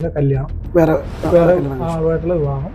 കല്യാണം. വേറെ വേറെ ആളുമായിട്ടുള്ള വിവാഹം.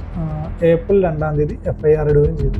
ഏപ്രിൽ രണ്ടാം തീയതി എഫ് ഐ ആർ ഇടുകയും ചെയ്തു.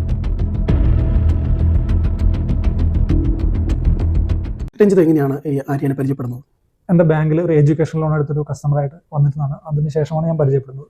രഞ്ജിത് എങ്ങനെയാണ് ഈ ആര്യനെ പരിചയപ്പെടുന്നത്? എന്റെ ബാങ്കിൽ ഒരു എഡ്യൂക്കേഷൻ ലോൺ എടുത്തൊരു കസ്റ്റമറായിട്ട് വന്നിട്ടാണ് അതിന് ശേഷമാണ് ഞാൻ പരിചയപ്പെടുന്നത്.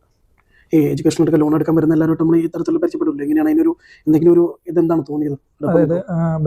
ഈ എഡ്യൂക്കേഷനൊക്കെ ലോൺ എടുക്കാൻ വരുന്ന എല്ലാവരും നമ്മൾ ഈ തരത്തിൽ പരിചയപ്പെടില്ല എങ്ങനെയാണ് അതിനൊരു എന്തെങ്കിലും ഒരു ഇതെന്താണ് തോന്നിയത്? അതായത്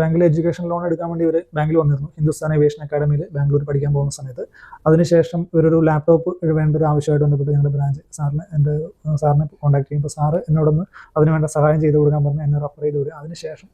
ബാങ്കിൽ എഡ്യൂക്കേഷൻ ലോൺ എടുക്കാൻ വേണ്ടി ഇവർ ബാങ്കിൽ വന്നിരുന്നു. ഹിന്ദുസ്ഥാൻ ഏവിയേഷൻ അക്കാഡമിയിൽ ബാംഗ്ലൂർ പഠിക്കാൻ പോകുന്ന സമയത്ത്. അതിനുശേഷം ഇവരൊരു ലാപ്ടോപ്പ് വേണ്ട ഒരു ആവശ്യമായിട്ട് ബന്ധപ്പെട്ട് ഞങ്ങളുടെ ബ്രാഞ്ച് സാറിന് എന്റെ സാറിനെ കോൺടാക്ട് ചെയ്യുമ്പോൾ സാറ് എന്നോടൊന്ന് അതിനുവേണ്ട സഹായം ചെയ്ത് കൊടുക്കാൻ പറഞ്ഞു എന്നെ റെഫർ ചെയ്ത് വിടുക. അതിനുശേഷം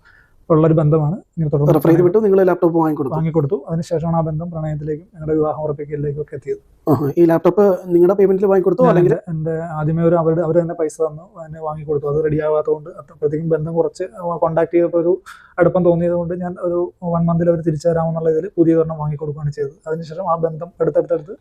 ഉള്ളൊരു ബന്ധമാണ്. ഇങ്ങനെ തുടർന്ന് വിട്ടു നിങ്ങൾ ലാപ്ടോപ്പ് വാങ്ങിക്കൊടുത്തു. വാങ്ങിക്കൊടുത്തു. അതിനുശേഷമാണ് ആ ബന്ധം പ്രണയത്തിലേക്കും ഞങ്ങളുടെ വിവാഹം ഉറപ്പിക്കലിലേക്കും ഒക്കെ എത്തിയത് ഈ ലാപ്ടോപ്പ് നിങ്ങളുടെ പേയ്മെന്റിൽ വാങ്ങിക്കൊടുത്തു അല്ലെങ്കിൽ? എന്റെ- എന്റെ ആദ്യമേ ഒരു അവരുടെ അവർ തന്നെ പൈസ തന്നു എന്നെ വാങ്ങിക്കൊടുത്തു. അത് റെഡി ആവാത്തതുകൊണ്ട് അപ്പോഴത്തേക്കും ബന്ധം കുറച്ച് കോണ്ടാക്ട് ചെയ്തപ്പോൾ ഒരു അടുപ്പം തോന്നിയത് കൊണ്ട് ഞാൻ ഒരു വൺ മന്തിൽ അവർ തിരിച്ചു തരാമെന്നുള്ള ഇതിൽ പുതിയ ഒരെണ്ണം വാങ്ങിക്കൊടുക്കുകയാണ് ചെയ്തത്. അതിനുശേഷം ആ ബന്ധം അടുത്തടുത്തടുത്ത്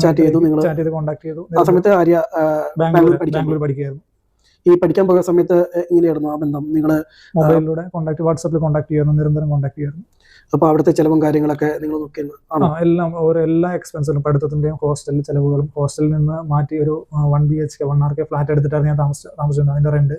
ചാറ്റ് ചെയ്തു, നിങ്ങൾ ചാറ്റ് ചെയ്ത് കോൺടാക്ട് ചെയ്തു. ആ സമയത്ത് ആര്യ ബാംഗ്ലൂർ ബാംഗ്ലൂർ പഠിക്കുകയായിരുന്നു ഈ പഠിക്കാൻ പോകുന്ന സമയത്ത് എങ്ങനെയായിരുന്നു ആ ബന്ധം? നിങ്ങൾ മൊബൈലിലൂടെ കോൺടാക്ട് വാട്സാപ്പിൽ കോൺടാക്ട് ചെയ്യുന്നു നിരന്തരം കോൺടാക്ട് ചെയ്യുന്നു. അപ്പോൾ അവിടുത്തെ ചിലവും കാര്യങ്ങളൊക്കെ നിങ്ങൾ നോക്കിയിരുന്നു ആ എല്ലാം ഓരോ എല്ലാ എക്സ്പെൻസിലും പഠിത്തത്തിന്റെയും ഹോസ്റ്റലിൽ ചിലവുകളും ഹോസ്റ്റലിൽ നിന്ന് മാറ്റി ഒരു one B H K one R K flat എടുത്തിട്ടാണ് ഞാൻ താമസിച്ച താമസിച്ചിരുന്നത് അതിന്റെ റെന്റ്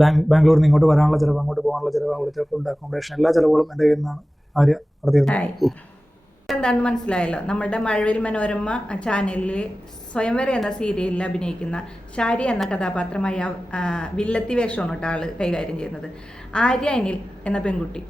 ബാങ്ക് ബാംഗ്ലൂരിൽ നിന്ന് ഇങ്ങോട്ട് വരാനുള്ള ചിലവ് അങ്ങോട്ട് പോകാനുള്ള ചിലവ് അവിടുത്തെ ഫുഡ് അക്കോമഡേഷൻ എല്ലാ ചിലവുകളും എന്റെ കയ്യിൽ നിന്നാണ് ആര്യ നടത്തിയിരുന്നത്. എന്താണെന്ന് മനസ്സിലായല്ലോ? നമ്മുടെ മഴവിൽ മനോരമ ചാനലിൽ സ്വയംവര എന്ന സീരിയലിൽ അഭിനയിക്കുന്ന ഷാരി എന്ന കഥാപാത്രമായി വില്ലത്തി വേഷമാണ് കേട്ടോ ആൾ കൈകാര്യം ചെയ്യുന്നത്. ആര്യ അനിൽ എന്ന പെൺകുട്ടി.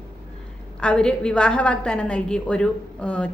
അവർ വിവാഹ വാഗ്ദാനം നൽകി ഒരു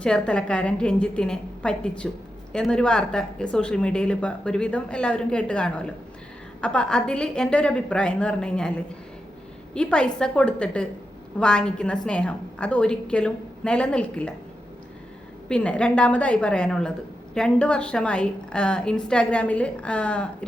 ചേർത്തലക്കാരൻ രഞ്ജിത്തിനെ പറ്റിച്ചു എന്നൊരു വാർത്ത സോഷ്യൽ മീഡിയയിൽ ഇപ്പോൾ ഒരുവിധം എല്ലാവരും കേട്ട് കാണുമല്ലോ. അപ്പം അതിൽ എന്റെ ഒരു അഭിപ്രായം എന്ന് പറഞ്ഞു കഴിഞ്ഞാൽ ഈ പൈസ കൊടുത്തിട്ട് വാങ്ങിക്കുന്ന സ്നേഹം അത് ഒരിക്കലും നിലനിൽക്കില്ല. പിന്നെ രണ്ടാമതായി പറയാനുള്ളത് രണ്ട് വർഷമായി ഇൻസ്റ്റാഗ്രാമിൽ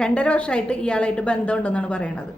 രണ്ടര വർഷമായിട്ട് ഇയാളായിട്ട് ബന്ധമുണ്ടെന്നാണ് പറയണത്.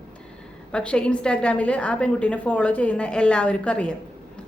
പക്ഷേ ഇൻസ്റ്റാഗ്രാമിൽ ആ പെൺകുട്ടീനെ ഫോളോ ചെയ്യുന്ന എല്ലാവർക്കും അറിയാം.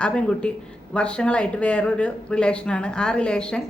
ആ പെൺകുട്ടി വർഷങ്ങളായിട്ട് വേറൊരു റിലേഷനാണ്. ആ റിലേഷൻ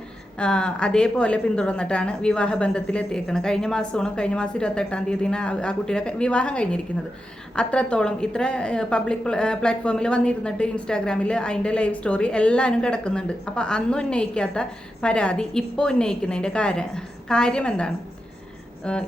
അതേപോലെ പിന്തുടർന്നിട്ടാണ് വിവാഹ ബന്ധത്തിലെത്തിയേക്കുന്നത് കഴിഞ്ഞ മാസമാണ് കഴിഞ്ഞ മാസം ഇരുപത്തെട്ടാം തീയതിയാണ് ആ- കുട്ടിയുടെ വിവാഹം കഴിഞ്ഞിരിക്കുന്നത്. അത്രത്തോളം ഇത്ര പബ്ലിക് പ്ലാറ്റ്ഫോമിൽ വന്നിരുന്നിട്ട് ഇൻസ്റ്റാഗ്രാമിൽ അതിന്റെ ലൈവ് സ്റ്റോറി എല്ലാവരും കിടക്കുന്നുണ്ട്. അപ്പോൾ അന്നും ഉന്നയിക്കാത്ത പരാതി ഇപ്പോൾ ഉന്നയിക്കുന്നതിന്റെ കാര്യം കാര്യം എന്താണ്?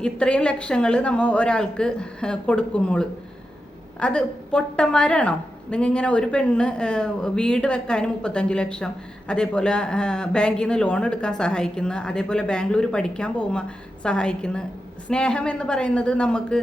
ഇത്രയും ലക്ഷങ്ങൾ നമ്മൾ ഒരാൾക്ക് കൊടുക്കുമ്പോൾ അത് പൊട്ടന്മാരാണോ? നിങ്ങൾ ഇങ്ങനെ ഒരു പെണ്ണ് വീട് വെക്കാൻ മുപ്പത്തഞ്ച് ലക്ഷം അതേപോലെ ബാങ്കിൽ നിന്ന് ലോൺ എടുക്കാൻ സഹായിക്കുന്ന അതേപോലെ ബാംഗ്ലൂർ പഠിക്കാൻ പോകുമ്പോൾ സഹായിക്കുന്ന സ്നേഹം എന്ന് പറയുന്നത് നമുക്ക്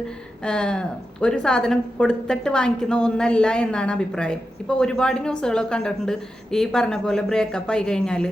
ഒരു സാധനം കൊടുത്തിട്ട് വാങ്ങിക്കുന്ന ഒന്നല്ല എന്നാണ് അഭിപ്രായം. ഇപ്പോൾ ഒരുപാട് ന്യൂസുകളൊക്കെ കണ്ടിട്ടുണ്ട്. ഈ പറഞ്ഞ പോലെ ബ്രേക്കപ്പ് ആയി കഴിഞ്ഞാൽ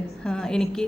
എനിക്ക്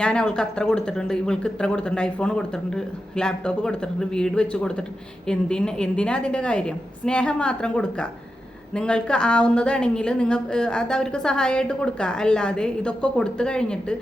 ഞാൻ അവൾക്ക് അത്ര കൊടുത്തിട്ടുണ്ട് ഇവൾക്ക് ഇത്ര കൊടുത്തിട്ടുണ്ട് ഐഫോൺ കൊടുത്തിട്ടുണ്ട് ലാപ്ടോപ്പ് കൊടുത്തിട്ടുണ്ട് വീട് വെച്ച് കൊടുത്തിട്ടുണ്ട്. എന്തിന് എന്തിനാ അതിന്റെ കാര്യം? സ്നേഹം മാത്രം കൊടുക്കുക നിങ്ങൾക്ക് ആവുന്നതാണെങ്കിൽ നിങ്ങൾ അത് അവർക്ക് സഹായമായിട്ട് കൊടുക്കുക അല്ലാതെ ഇതൊക്കെ കൊടുത്തു കഴിഞ്ഞിട്ട്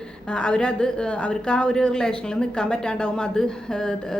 അവരത് അവർക്ക് ആ ഒരു റിലേഷനിൽ നിൽക്കാൻ പറ്റാണ്ടാവുമ്പോൾ അത്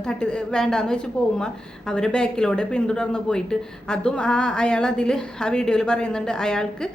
തട്ടി വേണ്ടാന്ന് വെച്ച് പോകുമ്പോൾ അവരെ ബാക്കിലൂടെ പിന്തുടർന്ന് പോയിട്ട് അതും ആ അയാൾ അതിൽ ആ വീഡിയോയിൽ പറയുന്നുണ്ട് അയാൾക്ക്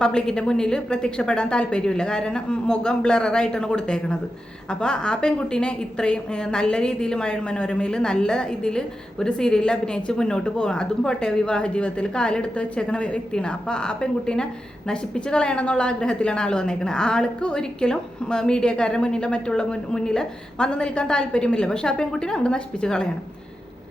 പബ്ലിക്കിന്റെ മുന്നിൽ പ്രത്യക്ഷപ്പെടാൻ താല്പര്യമില്ല. കാരണം മുഖം ബ്ലറായിട്ടാണ് കൊടുത്തേക്കുന്നത് അപ്പോൾ ആ പെൺകുട്ടീനെ ഇത്രയും നല്ല രീതിയിൽ മഴ മനോരമയിൽ നല്ല ഇതിൽ ഒരു സീരിയലിൽ അഭിനയിച്ച് മുന്നോട്ട് പോകണം അതും പോട്ടെ വിവാഹ ജീവിതത്തിൽ കാലെടുത്ത് വെച്ചേക്കണ വ്യക്തിയാണ്. അപ്പോൾ ആ പെൺകുട്ടീനെ നശിപ്പിച്ച് കളയണം എന്നുള്ള ആഗ്രഹത്തിലാണ് ആൾ വന്നേക്കുന്നത് ആൾക്ക് ഒരിക്കലും മീഡിയക്കാരുടെ മുന്നിലോ മറ്റുള്ള മുന്നിൽ വന്നു നിൽക്കാൻ താല്പര്യമില്ല. പക്ഷെ ആ പെൺകുട്ടീനെ അങ്ങ് നശിപ്പിച്ച് കളയണം.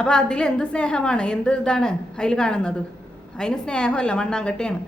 അപ്പോൾ അതിൽ എന്ത് സ്നേഹമാണ്? എന്ത് ഇതാണ് അതിൽ കാണുന്നത്? അതിന് സ്നേഹമല്ല മണ്ണാങ്കട്ടയാണ്.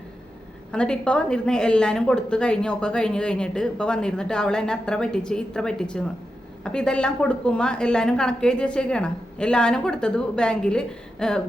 എന്നിട്ട് ഇപ്പോൾ വന്നിരുന്ന എല്ലാവരും കൊടുത്തു കഴിഞ്ഞ് ഒക്കെ കഴിഞ്ഞ് കഴിഞ്ഞിട്ട് ഇപ്പോൾ വന്നിരുന്നിട്ട് അവളെന്നെ അത്ര പറ്റിച്ച് ഇത്ര പറ്റിച്ചെന്ന് അപ്പോൾ ഇതെല്ലാം കൊടുക്കുമ്പോൾ എല്ലാവരും കണക്ക് എഴുതി വെച്ചേക്കാണ്. എല്ലാവരും കൊടുത്തത് ബാങ്കിൽ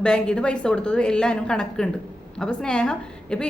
ബാങ്കിൽ നിന്ന് പൈസ കൊടുത്തത് എല്ലാവരും കണക്കുണ്ട്. അപ്പോൾ സ്നേഹം ഇപ്പം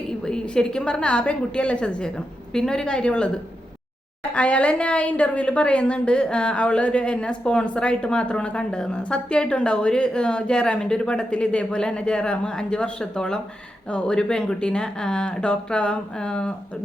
ശരിക്കും പറഞ്ഞാൽ ആ പെൺകുട്ടിയല്ല ചതിച്ചേക്കണം പിന്നെ ഒരു കാര്യമുള്ളത്. അയാൾ എന്നെ ആ ഇന്റർവ്യൂവിൽ പറയുന്നുണ്ട് അവളൊരു എന്നെ സ്പോൺസറായിട്ട് മാത്രമാണ് കണ്ടതെന്ന്. സത്യമായിട്ടുണ്ടാവും. ഒരു ജയറാമിന്റെ ഒരു പടത്തിൽ ഇതേപോലെ തന്നെ ജയറാം അഞ്ച് വർഷത്തോളം ഒരു പെൺകുട്ടീനെ ഡോക്ടറാവാൻ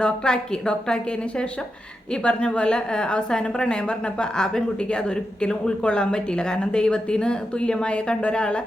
ഡോക്ടറാക്കി ഡോക്ടറാക്കിയതിന് ശേഷം ഈ പറഞ്ഞ പോലെ അവസാനം പ്രണയം പറഞ്ഞപ്പോൾ ആ പെൺകുട്ടിക്ക് അതൊരിക്കലും ഉൾക്കൊള്ളാൻ പറ്റിയില്ല. കാരണം ദൈവത്തിന് തുല്യമായി കണ്ട ഒരാളെ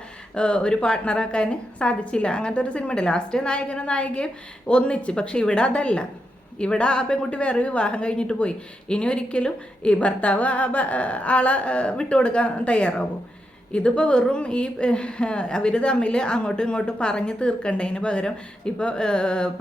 ഒരു പാർട്ട്ണറാക്കാൻ സാധിച്ചില്ല. അങ്ങനത്തെ ഒരു സിനിമ ഉണ്ട് ലാസ്റ്റ് നായകനും നായികയും ഒന്നിച്ച്. പക്ഷെ ഇവിടെ അതല്ല. ഇവിടെ ആ പെൺകുട്ടി വേറെ വിവാഹം കഴിഞ്ഞിട്ട് പോയി. ഇനി ഒരിക്കലും ഈ ഭർത്താവ് ആ ആളെ വിട്ടുകൊടുക്കാൻ തയ്യാറാവും? ഇതിപ്പോൾ വെറും ഈ അവർ തമ്മിൽ അങ്ങോട്ടും ഇങ്ങോട്ടും പറഞ്ഞ് തീർക്കേണ്ടതിന് പകരം ഇപ്പോൾ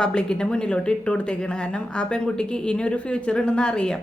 പബ്ലിക്കിന്റെ മുന്നിലോട്ട് ഇട്ട് കൊടുത്തേക്കാണ്. കാരണം ആ പെൺകുട്ടിക്ക് ഇനി ഒരു ഫ്യൂച്ചർ ഉണ്ടെന്ന് അറിയാം.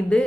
ഇത്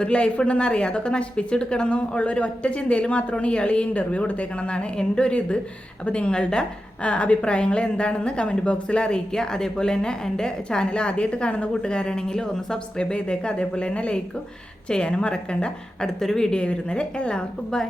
ഒരു ലൈഫ് ഉണ്ടെന്ന് അറിയാം. അതൊക്കെ നശിപ്പിച്ചെടുക്കണം എന്നും ഉള്ള ഒരു ഒറ്റ ചിന്തയിൽ മാത്രമാണ് ഇയാൾ ഈ ഇന്റർവ്യൂ കൊടുത്തേക്കണം എന്നാണ് എന്റെ ഒരു ഇത്. അപ്പോൾ നിങ്ങളുടെ അഭിപ്രായങ്ങൾ എന്താണെന്ന് കമന്റ് ബോക്സിൽ അറിയിക്കുക. അതേപോലെ തന്നെ എന്റെ ചാനൽ ആദ്യമായിട്ട് കാണുന്ന കൂട്ടുകാരാണെങ്കിൽ ഒന്ന് സബ്സ്ക്രൈബ് ചെയ്തേക്കുക അതേപോലെ തന്നെ ലൈക്ക് ചെയ്യാനും മറക്കണ്ട. അടുത്തൊരു വീഡിയോ വരുന്നത് എല്ലാവർക്കും ബൈ